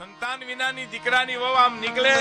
સંતાન વિનાની દીકરાની વહુ આમ નીકળે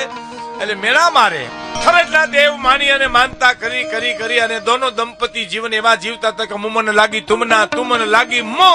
એટલે મેળા મારે. ખરેખર દેવ માની અને માનતા કરી કરી કરી અને દોનો દંપતી જીવન એવા જીવતા તક મુમન લાગી તુમના, તુમન મને લાગી મો.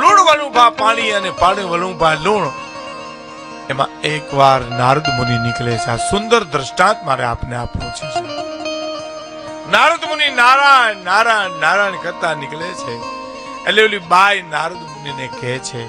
લૂણ વલું ભા પાણી અને પાણી વલું ભા લૂણ. એમાં એકવાર નારદ મુનિ નીકળે છે. આ સુંદર દ્રષ્ટાંત મારે આપને આપવું છે નારદ મુનિ નારાયણ નારાયણ નારાયણ કરતા નીકળે છે. એટલે ઓલી બાય નારદ મુનિને કહે છે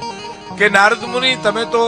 કે, નારદ મુનિ, તમે તો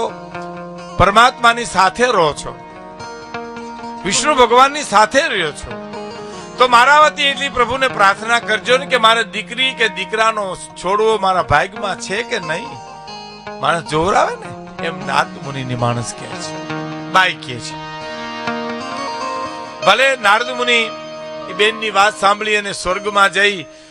પરમાત્માની સાથે રહો છો. વિષ્ણુ ભગવાનની સાથે રહ્યો છો. તો મારા વતી એટલી પ્રભુને પ્રાર્થના કરજો ને કે મારે દીકરી કે દીકરાનો છોડવો મારા ભાગમાં છે કે નહીં? માણસ જોર આવે ને, એમ નારદ મુનિની માણસ કહે છે. બાઈ કહે છે. ભલે નારદ મુનિ એ બેનની વાત સાંભળી અને સ્વર્ગમાં જઈ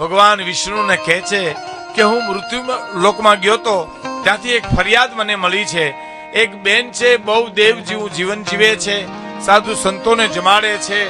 ભગવાન વિષ્ણુને કહે છે કે હું મૃત્યુ લોકમાં ગયો તો ત્યાંથી એક ફરિયાદ મને મળી છે. એક બેન છે, બહુ દેવ જેવું જીવન જીવે છે, સાધુ સંતોને જમાડે છે,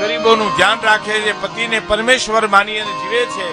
ગરીબોનું ધ્યાન રાખે છે, પતિને પરમેશ્વર માની અને જીવે છે.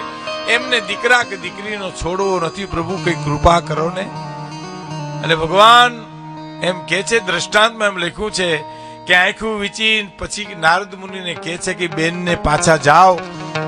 એમને દીકરા કે દીકરીનો છોડવો નથી, પ્રભુ કઈ કૃપા કરો ને? અને ભગવાન એમ કે છે, દ્રષ્ટાંતમાં એમ લખ્યું છે કે આંખું વીચી પછી નારદ મુનિને કહે છે કે, બેનને પાછા જાઓ,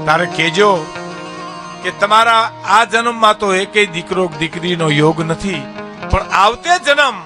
તારે કેજો કે તમારા આ જન્મમાં તો એકેય દીકરો દીકરીનો યોગ નથી, પણ આવતે જન્મ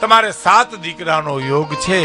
તમારે સાત દીકરાનો યોગ છે,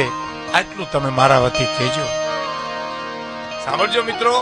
આટલું તમે મારા વતી કહેજો. સાંભળજો મિત્રો,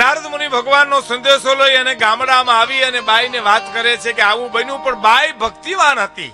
નારદ મુનિ ભગવાનનો સંદેશો લઈ અને ગામડામાં આવી અને બાઈને વાત કરે છે કે આવું બન્યું, પણ બાઈ ભક્તિવાન હતી,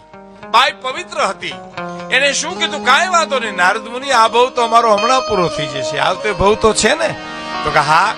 બાઈ પવિત્ર હતી. એને શું કીધું? કાંઈ વાંધો નહીં, નારદ મુનિ, આ ભવ તો અમારો હમણાં પૂરો થઈ જશે. આવતો ભવ તો છે ને? તો કે હા,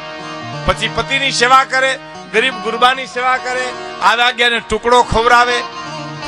પછી પતિની સેવા કરે, ગરીબ ગુરબાની સેવા કરે આ વાગ્યાને ટુકડો ખવડાવે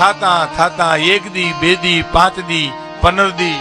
થાતા થાતા એક દી, બે દી, પાંચ દી, પંદર દી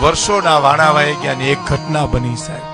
વર્ષોના વાણા વાય ગયા એક ઘટના બની સાહેબ.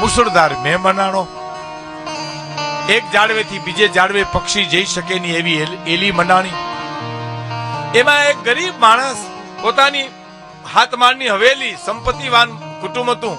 મુસળધાર મહેમાનાણો એક જાડવેથી બીજે જાડવે પક્ષી જઈ શકે ની એવી એલી મનાણી. એમાં એક ગરીબ માણસ પોતાની હાથમાળની હવેલી, સંપત્તિવાન કુટુંબ હતું.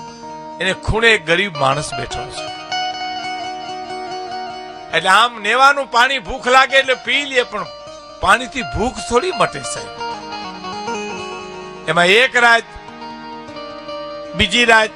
એને ખૂણે એક ગરીબ માણસ બેઠો છે. એટલે આમ નેવાનું પાણી ભૂખ લાગે એટલે પી લે પણ પાણીથી ભૂખ થોડી મટે સાહેબ. એમાં એક રાત, બીજી રાત,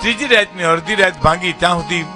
ત્રીજી રાતની અડધી રાત ભાંગી, ત્યાં સુધી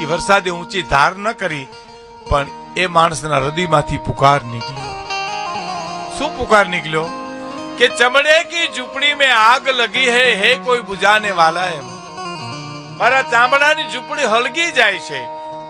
એ વરસાદે ઊંચી ધાર ન કરી, પણ એ માણસના હૃદયમાંથી પુકાર નીકળ્યો. શું પુકાર નીકળ્યો? કે ચમડે કી ઝૂંપડી મેં આગ લગી હે હે કોઈ બુજાને વાલા એમ. મારા ચામડાની ઝૂંપડી હળગી જાય છે.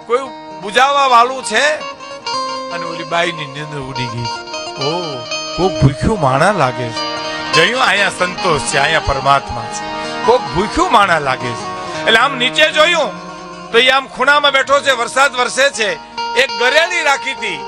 કોઈ બુજાવવા વાળું છે? અને ઓલી બાઈની નીંદર ઉડી ગઈ. ઓ, કોક ભૂખ્યું માણા લાગે છે. જયું અહીંયા સંતોષ છે અહીંયા પરમાત્મા છે. કોક ભૂખ્યું માણા લાગે છે. એટલે આમ નીચે જોયું, તો એ આમ ખૂણામાં બેઠો છે, વરસાદ વરસે છે. એક ગરેડી રાખી હતી.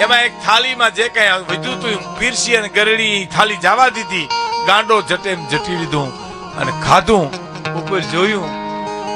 એમાં એક થાળીમાં જે કઈ વધ્યું હતું પીરસી અને ગરેડી થાળી જવા દીધી. ગાંડો જટેમ જટી લીધું અને ખાધું. ઉપર જોયું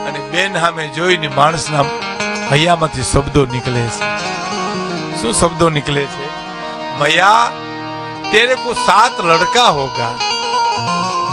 અને બેન સામે જોઈને માણસના હૈયામાંથી શબ્દો નીકળે છે. શું શબ્દો નીકળે છે? મયા, તેરે કો સાત લડકા હોગા.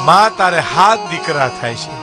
માં તારે હાથ દીકરા થાય છે.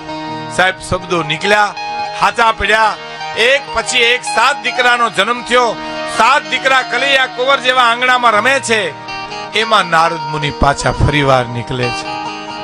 સાહેબ, શબ્દો નીકળ્યા, હાચા પડ્યા. એક પછી એક સાત દીકરાનો જન્મ થયો. સાત દીકરા કલૈયા કુંવર જેવા આંગણામાં રમે છે. એમાં નારદ મુનિ પાછા ફરીવાર નીકળે છે.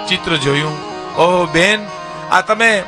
ચિત્ર જોયું. ઓહો બેન, આ તમે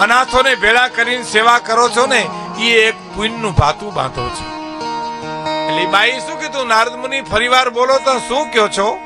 અનાથોને ભેળા કરીને સેવા કરો છો ને? એ એક પુણ્યનું ભાતું બાંધો છો. એટલે બાઈ, શું કીધું? નારદ મુનિ ફરીવાર બોલો તો શું કયો છો?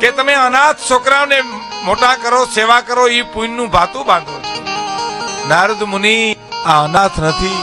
કે તમે અનાથ છોકરાઓને મોટા કરો, સેવા કરો એ પુણ્યનું ભાતું બાંધો છો. નારદ મુનિ, આ અનાથ નથી,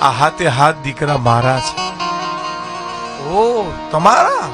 આ હાથે હાથ દીકરા મારા છે. ઓ, તમારા?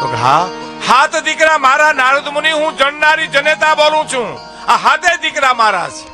તો હા. હાથ દીકરા મારા, નારદ મુનિ, હું જણનારી જનેતા બોલું છું. આ હાથે દીકરા મારા છે.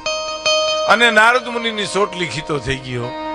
અને નારદ મુનિની સોટલી ખીતો થઈ ગયો.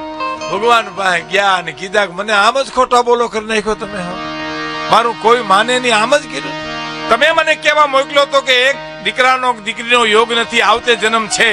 ભગવાન પાસે ગયા અને કીધા કે મને આમ જ ખોટા બોલો કરી નાખ્યો તમે મારું કોઈ માને નહીં, આમ જ કીધું તમે મને કેવા મોકલો તો કે એક દીકરાનો દીકરીનો યોગ નથી, આવતે જન્મ છે.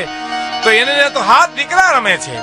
તો એને તો હાથ દીકરા રમે છે.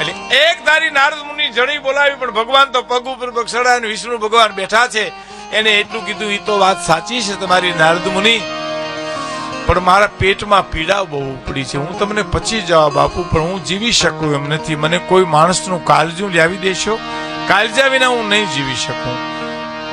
એટલે એક ધારી નારદ મુનિ જડી બોલાવી, પણ ભગવાન તો પગ ઉપર અને વિષ્ણુ ભગવાન બેઠા છે. એને એટલું કીધું એ તો વાત સાચી છે તમારી નારદ મુનિ. પણ મારા પેટમાં પીડા બહુ ઉપડી છે. હું તમને પછી જવાબ આપું, પણ હું જીવી શકું એમ નથી. મને કોઈ માણસનું કાળજું લાવી દેશો? કાળજા વિના હું નહીં જીવી શકું.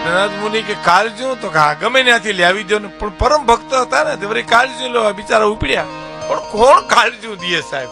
નારદ મુનિ કે, કાળજું? તો હા, ગમે ત્યાંથી લાવી દો પણ પરમ ભક્ત હતા ને, તે વળી કાળજું લો બિચારા ઉપડ્યા. પણ કોણ કાળજું દીએ સાહેબ?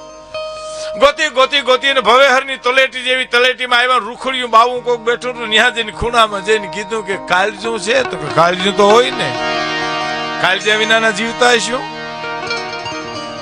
ગોતી ગોતી ગોતી ને ભવેહરની તલેટી જેવી તલેટીમાં આવ્યા, રૂખડિયું બાવું કોક બેઠું ન્યા જઈને ખૂણામાં જઈને કીધું કે, કાળજું છે? તો કાળજું તો હોય ને. કાળજા વિનાના જીવતા શું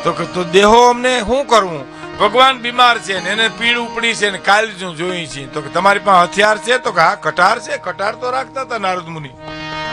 તો તો દેહો અમને શું કરવું ભગવાન બીમાર છે ને એને પીડ ઉપડી છે ને કાળજું જોઈ છે. તો કે તમારી પાસે હથિયાર છે? તો કે હા, કટાર છે? કટાર તો રાખતા હતા નારદ મુનિ.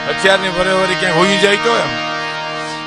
હથિયારની વરે વરે ક્યાંક હોઈ જાય તો એમ.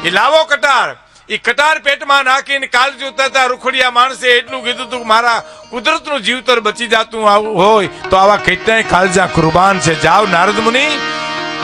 એ લાવો કટાર. એ કટાર પેટમાં નાખીને કાળજું તથા રૂખડિયા માણસે એટલું કીધું હતું મારા કુદરતનું જીવતર બચી જતું આવું હોય, તો આવા કેટલાય કાળજા કુરબાન છે. જાઓ નારદ મુનિ,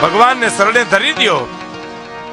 ભગવાનને શરણે ધરી દ્યો.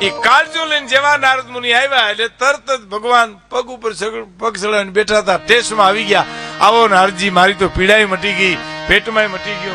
એ કાળજો લઈને જેવા નારદ મુનિ આવ્યા એટલે તરત જ ભગવાન પગ ઉપર પગ ચડાવીને બેઠા હતા. ટેસ્ટમાં આવી ગયા. આવો નારદજી, મારી તો પીડાઈ મટી ગઈ. પેટમાં મટી ગયો.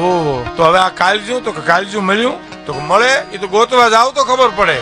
ઓ, તો હવે આ કાળજું તો કાળજું મળ્યું? તો મળે? એ તો ગોતવા જાવ તો ખબર પડે.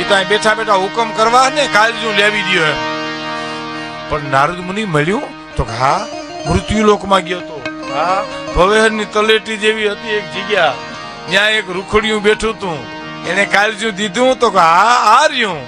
એ તો અહીં બેઠા બેઠા હુકમ કરવા ને કાળજું લેવી દ્યો એમ. પણ નારદ મુનિ મળ્યું? તો હા મૃત્યુ લોકમાં ગયો તો. હા ભવેહરની તલેટી જેવી હતી એક જગ્યા. ત્યાં એક રૂખડિયું બેઠું હતું. એને કાળજું દીધું તો કે હા, આ રહ્યું.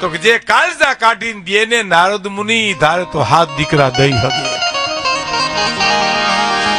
તો કે જે કાળજા કાઢીને દે ને નારદ મુનિ ધારે તો હાથ દીકરા દઈ શકે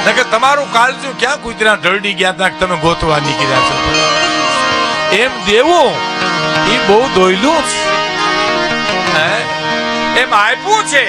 નકર તમારું કાળજું ક્યાં કુતરા ઢળડી ગયા તા તમે ગોતવા નીકળ્યા છો? એમ દેવું એ બહુ દોયલું છે. એમ આપ્યું છે.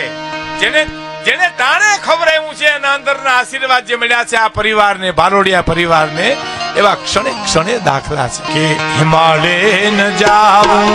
જેને જેને તાણે એવું છે એના અંદરના આશીર્વાદ જે મળ્યા છે આ પરિવારને, બારોડિયા પરિવારને એવા ક્ષણે ક્ષણે દાખલા છે કે હિમાલય ન જાવું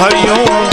હરિયું